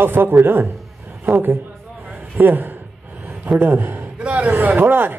Oh, fuck, we're done. Oh, okay. Yeah, we're done. Good night, everybody. Hold on.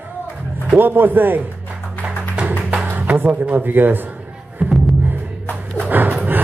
One more thing. I fucking love you guys.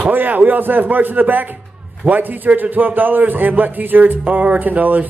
Oh yeah, we also have merch in the back. White t-shirts are twelve dollars and black t-shirts are ten dollars.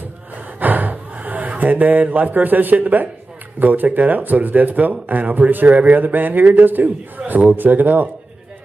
And then Life Curse has shit in the back. Go check that out. So does Dead Spell, and I'm pretty sure every other band here does too. So go check it out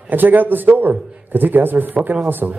and check out the store because these guys are fucking awesome.